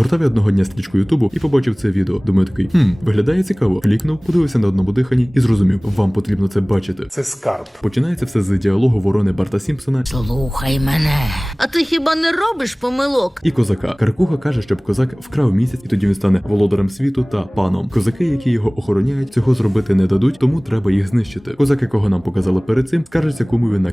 Гортав я одного дня стрічку Ютубу і побачив це відео. Думаю такий, хм, виглядає цікаво. Клікнув, подивився на одному диханні і зрозумів, вам потрібно це бачити. Це скарб. Починається все з діалогу ворони Барта Сімпсона Слухай мене. А ти хіба не робиш помилок? і козака. Каркуха каже, щоб козак вкрав місяць, і тоді він стане володарем світу та паном. Козаки, які його охороняють, цього зробити не дадуть, тому треба їх знищити. Козак, якого нам показали перед цим, скаржиться кумові на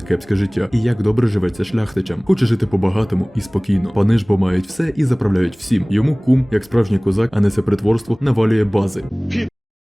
кепське життя і як добре живеться шляхтичам. Хоче жити по-багатому і спокійно. Пани ж бо мають все і заправляють всім. Йому кум, як справжній козак, а не це притворство, навалює бази.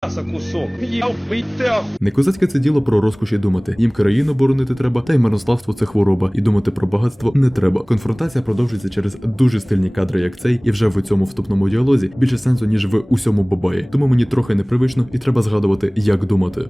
Кусок. Я вбийте Не козацьке це діло про розкоші думати. Їм країну боронити треба, та й марнославство це хвороба, і думати про багатство не треба. Конфронтація продовжується через дуже стильні кадри, як цей, і вже в цьому вступному діалозі більше сенсу, ніж в усьому бабаї. Тому мені трохи непривично, і треба згадувати, як думати.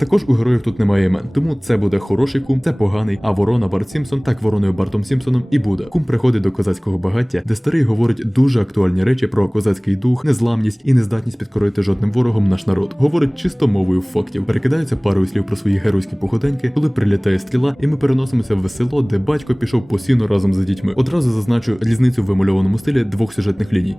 Також у героїв тут немає імен, тому це буде хороший кум, це поганий, а ворона Барт Сімпсон так вороною Бартом Сімпсоном і буде. Кум приходить до козацького багаття, де старий говорить дуже актуальні речі про козацький дух, незламність і нездатність підкорити жодним ворогом наш народ. Говорить чисто мовою фактів. Перекидаються парою слів про свої геройські походеньки, коли прилітає стріла, і ми переносимося в село, де батько пішов по сіну разом з дітьми. Одразу зазначу різницю в вимальованому стилі двох сюжетних ліній.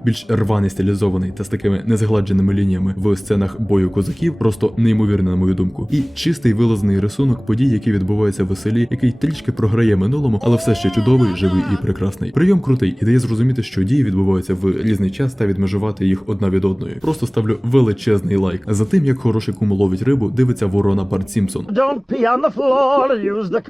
Більш рваний стилізований та з такими незгладженими лініями в сценах бою козаків, просто неймовірно, на мою думку. І чистий вилазний рисунок подій, які відбуваються в селі, який трішки програє минулому, але все ще чудовий, живий і прекрасний. Прийом крутий і дає зрозуміти, що дії відбуваються в різний час та відмежувати їх одна від одної. Просто ставлю величезний лайк. За тим, як хороший кум ловить рибу, дивиться ворона Барт Сімпсон. Don't pee on the floor, use the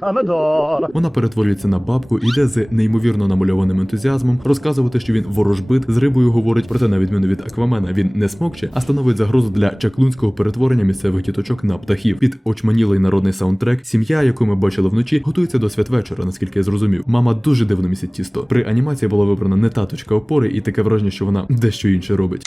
Commodore. Вона перетворюється на бабку і йде з неймовірно намальованим ентузіазмом розказувати, що він ворожбит з рибою говорить, проте на відміну від Аквамена він не смокче, а становить загрозу для чаклунського перетворення місцевих діточок на птахів. Під очманілий народний саундтрек, сім'я, яку ми бачили вночі, готується до святвечора, наскільки я зрозумів. Мама дуже дивно місить тісто. При анімації була вибрана не та точка опори, і таке враження, що вона дещо інше робить.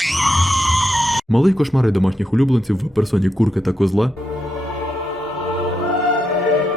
Малий кошмари домашніх улюбленців в персоні курки та козла.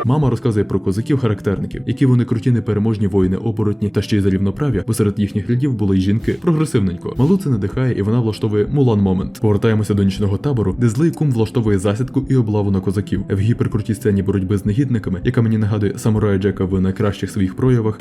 Мама розказує про козаків-характерників, які вони круті непереможні воїни оборотні та ще й за рівноправ'я, бо серед їхніх рядів були й жінки. Прогресивненько. Малу це надихає, і вона влаштовує мулан момент. Повертаємося до нічного табору, де злий кум влаштовує засідку і облаву на козаків. В гіперкрутій сцені боротьби з негідниками, яка мені нагадує самурая Джека в найкращих своїх проявах.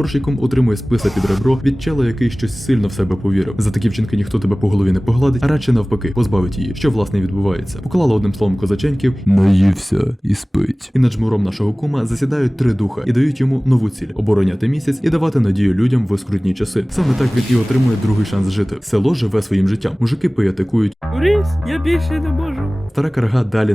Хороший отримує списа під ребро від чела, який щось сильно в себе повірив. За такі вчинки ніхто тебе по голові не погладить, а радше навпаки, позбавить її, що власне відбувається. Поклала одним словом козаченьків, наївся і спить. І над жмуром нашого кума засідають три духа і дають йому нову ціль обороняти місяць і давати надію людям в скрутні часи. Саме так він і отримує другий шанс жити. Село живе своїм життям. Мужики пиятикують, Борис, я більше не можу. Стара карга далі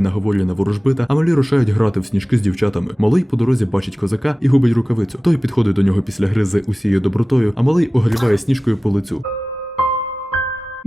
наговорює на ворожбита, а малі рушають грати в сніжки з дівчатами. Малий по дорозі бачить козака і губить рукавицю. Той підходить до нього після гри з усією добротою, а малий огріває сніжкою по лицю.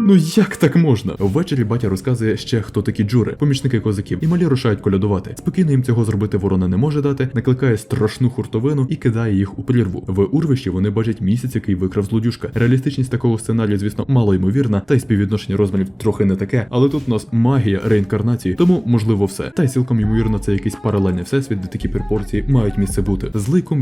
Ну як так можна? Ввечері батя розказує ще хто такі джури, помічники козаків, і малі рушають колядувати. Спокійно їм цього зробити ворона не може дати, накликає страшну хуртовину і кидає їх у прірву. В урвищі вони бачать місяць, який викрав злодюшка. Реалістичність такого сценарію, звісно, мало ймовірна, та й співвідношення розмірів трохи не таке. Але тут у нас магія реінкарнації, тому можливо все. Та й цілком ймовірно, це якийсь паралельний всесвіт, де такі пропорції мають місце бути. Злий кум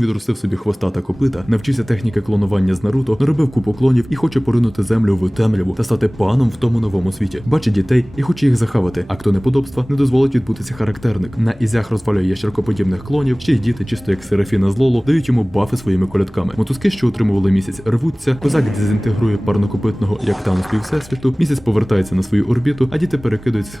відростив собі хвоста та копита, навчився техніки клонування з Наруто, наробив купу клонів і хоче поринути землю в темряву та стати паном в тому новому світі. Бачить дітей і хоче їх захавати. А хто неподобства не дозволить відбутися характерник. На ізях розвалює ящеркоподібних клонів, й діти, чисто як Серафіна з Лолу, дають йому бафи своїми колядками. Мотузки, що отримували місяць, рвуться, козак дезінтегрує парнокопитного як тану співсесвіту, місяць повертається на свою орбіту, а діти перекидаються з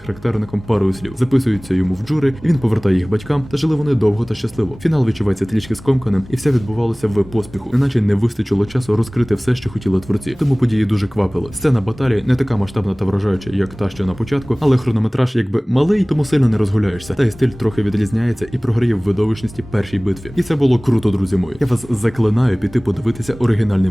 характерником парою слів, записуються йому в джури, і він повертає їх батькам, та жили вони довго та щасливо. Фінал відчувається трішки скомканим, і все відбувалося в поспіху, неначе не вистачило часу розкрити все, що хотіли творці. Тому події дуже квапили. Сцена баталії не така масштабна та вражаюча, як та, що на початку, але хронометраж якби малий, тому сильно не розгуляєшся. Та й стиль трохи відрізняється і програє в видовищності першій битві. І це було круто, друзі мої. Я вас заклинаю піти подивитися оригінальний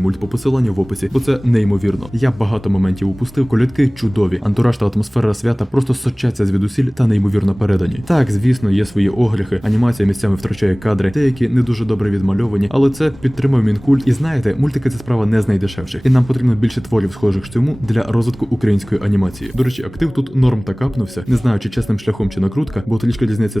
мульт по посиланню в описі, бо це неймовірно. Я багато моментів упустив, колядки чудові, антураж та атмосфера свята просто сочаться звідусіль та неймовірно передані. Так, звісно, є свої огріхи, анімація місцями втрачає кадри, деякі не дуже добре відмальовані, але це підтримав мінкульт. І знаєте, мультики це справа не з найдешевших, і нам потрібно більше творів, схожих цьому для розвитку української анімації. До речі, актив тут норм та капнувся. Не знаю, чи чесним шляхом чи накрутка, бо трішки різниця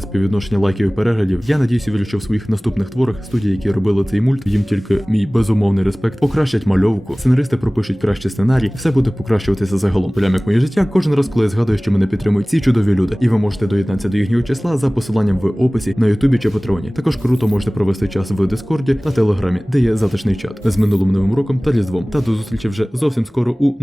співвідношення лайків і переглядів. Я надіюсь і вірю, що в своїх наступних творах студії, які робили цей мульт, їм тільки мій безумовний респект, покращать мальовку, сценаристи пропишуть кращий сценарій, все буде покращуватися загалом. Прям як моє життя, кожен раз, коли я згадую, що мене підтримують ці чудові люди, і ви можете доєднатися до їхнього числа за посиланням в описі на Ютубі чи Патреоні. Також круто можете провести час в Дискорді та Телеграмі, де є затишний чат з минулим новим роком та різдвом. Та до зустрічі вже зовсім скоро у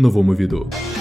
новому відео. mundo.